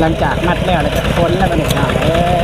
หลังจากมัดแล้วแล้วก็พ้นแล้วก็เด็กหน่อยเอ้ย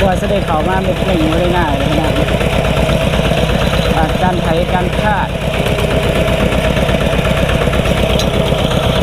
กว่าจะได้เข้ามาเป็นเก่งไม่ได้ง่ายเลยนะาการไถการคาด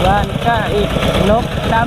วานก้าอีกนกดำ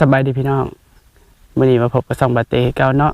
สบายดีพี่น้องมื่อนี้มาพบกับซองบาเต้เก้าเนาะ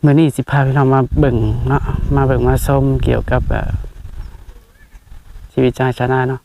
เมื่อนี้สิพาพี่น้องมาเบิ่งเนาะมาเบิ่งมาชมเกี่ยวกับชีวิตชาชนาเนาะ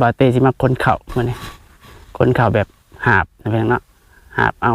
บาเต้ที่มาคนเข่ามื่อนี้คนเข่าแบบหาบนะพี่น้องเนาะหาบเอา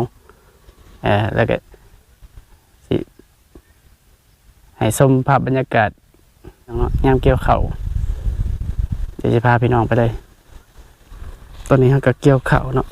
เออแล้วก็สิให้ชมภาพบรรยากาศเนาะยามเกี่ยวเข่าเดี๋ยวจะพาพี่น้องไปเลยตอนนี้เขาก็เกี่ยวเข่าเนาะ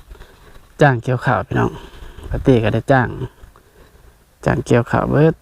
จ้างเกี่ยวเข่าพี่น้องบาเต้ก็ได้จ้าง จางเกี่ยวข่าวเบิด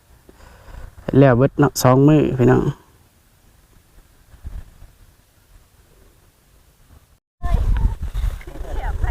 แล้วเบิดเนาะสองมือพี่น้องเสียบไป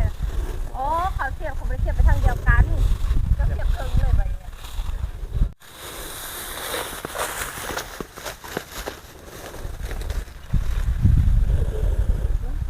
อ๋อเขาเสียบเขาไปเสียบไปทางเดียวกัน ก็เสียบเพิ่งเลยไปเนี่ย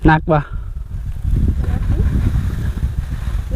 นักปะ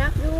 นักอยู่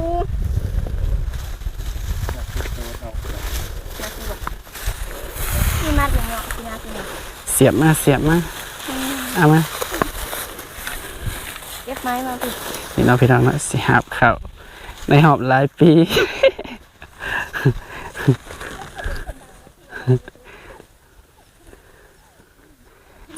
นี่มัดอย่างเนาะพี่นาพี่นา เสียบมาเสียบมาเอามาเก็บไม้มาปิดพี่น้องพี่น้องเนาะสิหาบข่าวในหอบหลายปี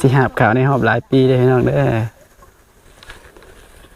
สิหาบข่าวในหอบหลายปีเลยพี่น้องเด้อ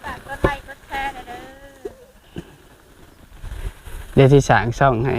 ฝากกดไลค์กดแชร์หน่อยเด้อเดี๋ยวที่สางช่องให้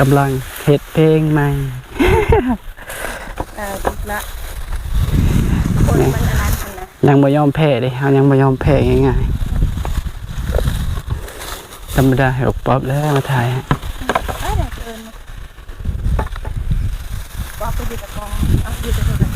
กำลังเฮ็ดเพลงใหม่เออปิดละคนมันอันนั้นอันนะยังบ่ยอมแพ้เลยเฮายังบ่ยอมแพ้ง่ายๆธรรมดาให้ออกป๊อบแล้วมาถ่ายให้เอ้ยเดี๋ยวเกินมาว่าไปอยู่กับกองเอาอยู่กับกอง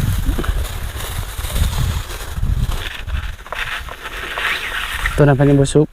ตัวนั้นเพันยังบ่สุก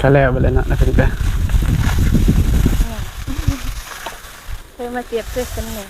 ก็แล้วไปเลยนะนะเพิ่นก็เคยมาเสียบเสื้อกันเนี่ย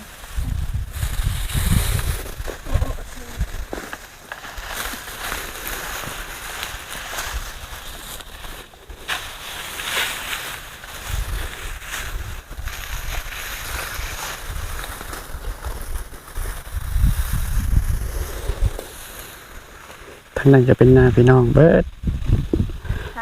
ทางนั้นจะเป็นหน้าพี่น้องเบิด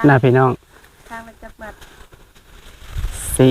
หน้าพี่น้อง ทางมันจะบัด สี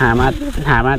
หามัดหามัด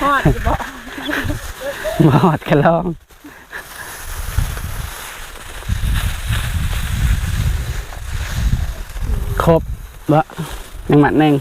ฮอดจะบอกบอดกระลอง ครบบ่ยังหมัดหนึ่ง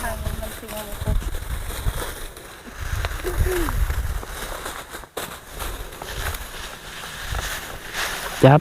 ทางมันคือมันครบจับ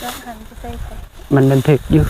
แล้วหันจะใส่ใส่มันบันทึกอยู่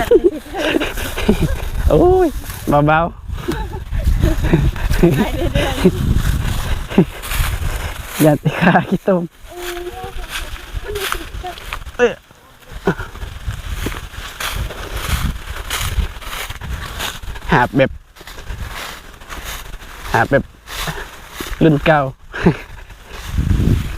หันไปใส่โอ้ยเบาไปเรื่อย ๆ อย่า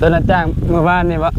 ติขาขี้ต้มเอ้ยหาบแบบหาบแบบรุ่นเก่าเตะเตะจอมันตัวนั้นจ้างเมื่อวานนี่วะ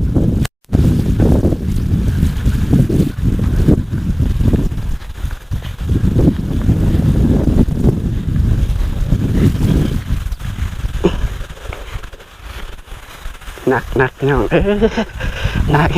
หนักหนักพี่น้องเอ้ยหนัก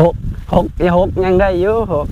หกหกย่าหกยังได้อยู่หก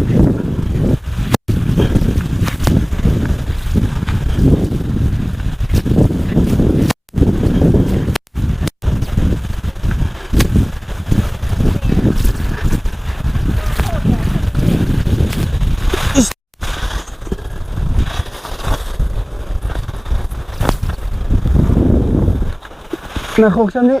นาโคกซ้ำนี้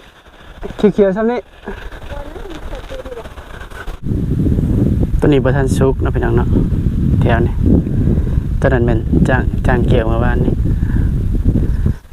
เขียวๆซ้ำนี้ตัวนี้ประทานซุกนะพี่น้องเนาะแถวนี้ตัวนั้นเป็นจางจางเกี่ยวมาบ้านนี้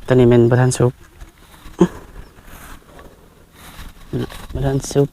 ตัวนี้เป็นประทานซุกประทานซุก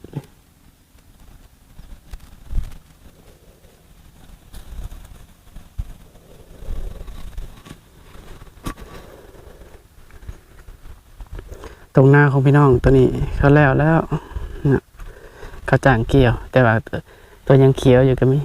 ตรงหน้าของพี่น้องตัวนี้เขาแล้วแล้วนะเขาจางเกี่ยว แต่ว่าตัวยังเขียวอยู่ก็มี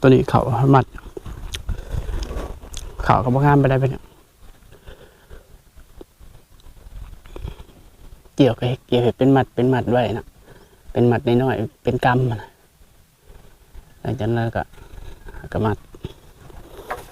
ตัวนี้เขามัดเขาก็บ่งามไปได้ไปเนี่ยเกี่ยวกับเกี่ยวเป็นมัดเป็นมัดไว้นะเป็นมัดน้อยๆเป็นกำมันะหลังจากนั้นก็ก็มัด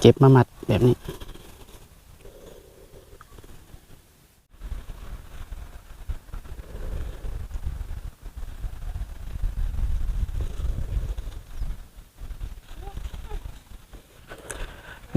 เก็บมามัดแบบนี้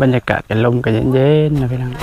บรรยากาศกันลมก็เย็นๆนะพี่น้อง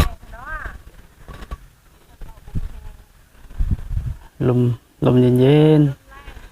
ลมลมเย็น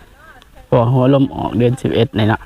ๆพอหัวลมออกเดือนสิบเอ็ดนี่เนาะ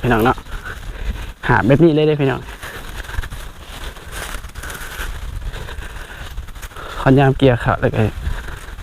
เี่น้องเนาะหาแบบนี้เลยได้พี่น้องขอนยามเกียร์ขาดเลย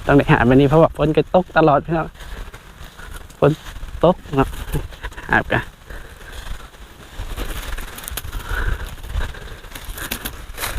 ต้องได้หาแบบนี้เพราะว่าฝนก็ตกตลอดพี่น้องฝนตกเนาะหาบกัน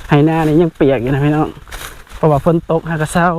ให้หน้านี่ยังเปียกอยู่นะพี่น้องเพราะว่าฝนตกหากระเศร้า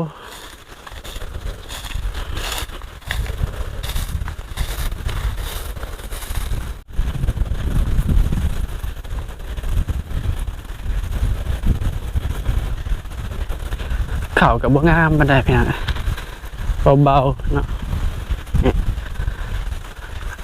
ข่ากับบ่งามบันไดพี่น้องเบาๆเนาะ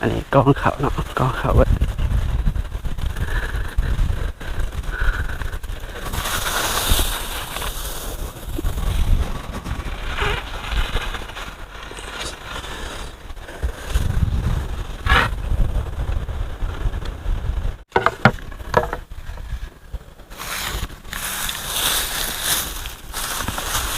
อันนี้กองเขาเนาะกองเขาไว้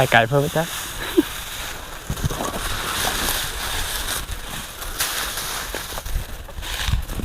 ตายไก่เพิ่มจ้ะ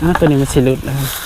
อะตัวนี้มันสิลุดนะครับ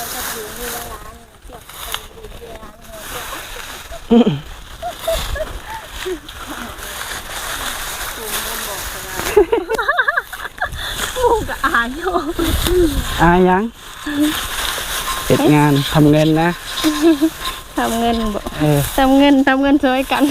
าจะอยู่ที่ร้านเสียบคนอยู่ที่ร้านเสียบกูก็อ่านอยู่ อะ ยังเสร็จงานทำเงินนะทำเงินบ่เออทำเงินทำเงินช่วยกัน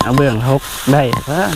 เอาเบื้องหกได้เพิ่ม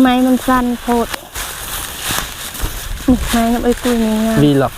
ไม้มันสั้นโพดนี่ไม้น้ำไอ้กุยนี่งามวีล็อก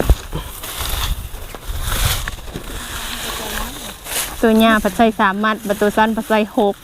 ตัวหญ้าผัดใส่สามมัดบัดตัวสั้นผัดใส่หก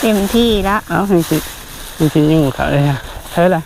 เต็มที่ละเอ้าจริงๆจริงๆยิ่งกว่าเขาเลยอะใช่ไร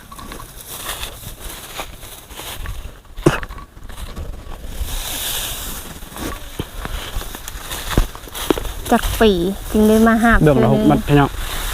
จักปีจึงได้มาหาบเบื้องละหกมัดพี่น้อง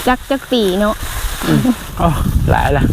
จักจักปีเนาะโอ้หลายละ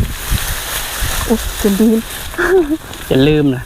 อุ๊ยจนดีจะลืมละ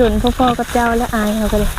ดุนพ่อๆกับเจ้าและอายเขาก็เลย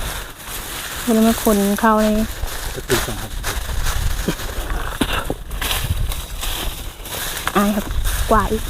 มันมาคนเขาเลยอายครับกว่าอีก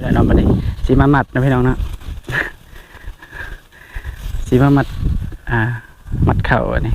แล้วเนาะบัดนี้สีมามัดนะพี่น้องนะสีมามัด อ่า มัดเข่าอันนี้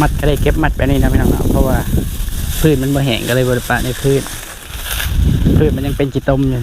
มัดก็ได้เก็บมัดแบบนี้นะพี่น้องเนาะเพราะว่าพืชมันบ่แห้งก็เลยบริปะในพืชพืชมันยังเป็นจิตตมอยู่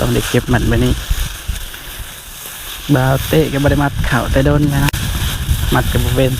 ต้องได้เก็บมันไว้นี่บาวเตะกับบริมัดเข่าแต่โดนนะมัดกับบเวน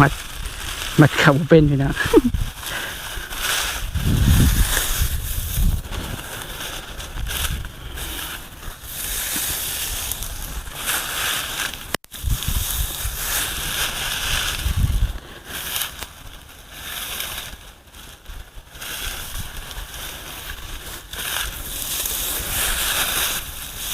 มัด มัดเขาเป็นเลยนะ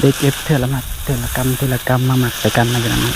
ได้เก็บเทือละมัดเทือละกรรมเทือละกรรมมาหมักใส่กันมาอย่างนี้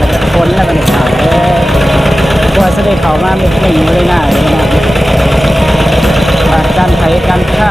แล้วแล้วก็คนแล้วก็เนี่ยเขากว่าจะได้เขามาเป็นหนึ่งไม่ได้ง่าเลยนะว่าการไถการฆ่า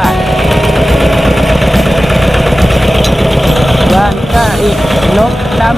ว่านฆ่าอีกนกดำ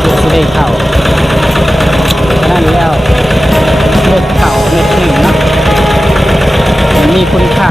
เดี๋ยวสิได้เข่าฉะนั้นแล้วเม็ดเข่าเม็ดหนึ่งเนาะมันมีคุณค่า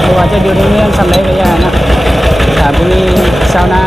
เพราะว่า จะอยู่ในเมืองสำเร็จก็ยานะถ้าบุรีชาวนา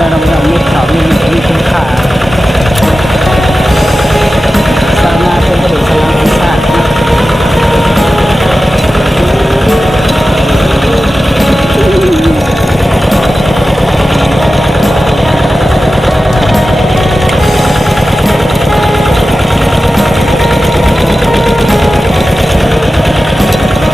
แล้วเราไม่เอมืดขาวมีดมีดคุ้ค่า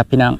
ครับพี่น้อง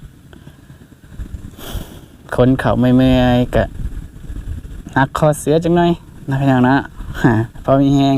คนเขาไม่เมื่อยกะหักคอเสือจังหน่อยนะพี่น้องนะฮะพอมีแหง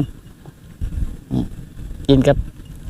กินกับ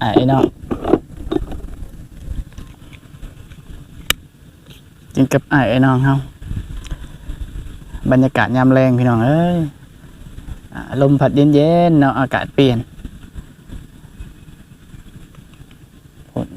ไอ้น้องกินกับไอ้น้องเขาบรรยากาศยามแรงพี่น้องเอ้ยลมพัดเย็นๆเนาะอากาศเปลี่ยน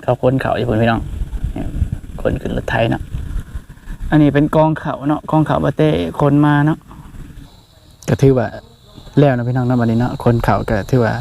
เขาคนเขาอยู่พี่น้อง คนขึ้นรถไทยเนาะอันนี้เป็นกองเขาเนาะกองเขาบาเต้คนมาเนาะก็ถือว่าแล้วนะพี่น้องเนาะวันนี้เนาะคนเขาก็ถือว่า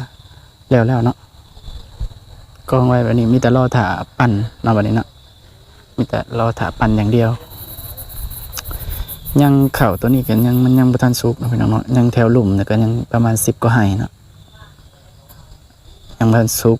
แล้วแล้วเนาะกองไว้วันนี้มีแต่รอถาปั่นเนาะวันนี้เนาะมีแต่รอถาปั่นอย่างเดียว ยังเข่าตัวนี้กันยังมันยังประทันสุกนะพี่น้องเนาะยังแถวหลุมเนี่ยก็ยังประมาณสิบกว่าไห้เนาะยังประทันสุก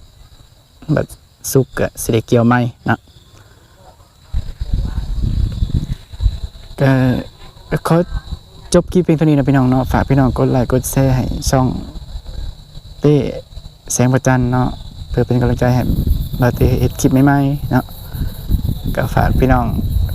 แบบสุกกะสิได้เกียวไหมเนาะ ก็เขาจบคลิปเพียงเท่านี้นะพี่น้องเนาะฝากพี่น้องกดไลค์กดแชร์ให้ช่องเต้แสงประจันเนาะเพื่อเป็นกำลังใจให้บาเต้เห็ดคลิปใหม่ๆเนาะก็ฝากพี่น้อง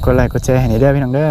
กดไลค์กดแชร์ให้เด้อพี่น้องเด้อ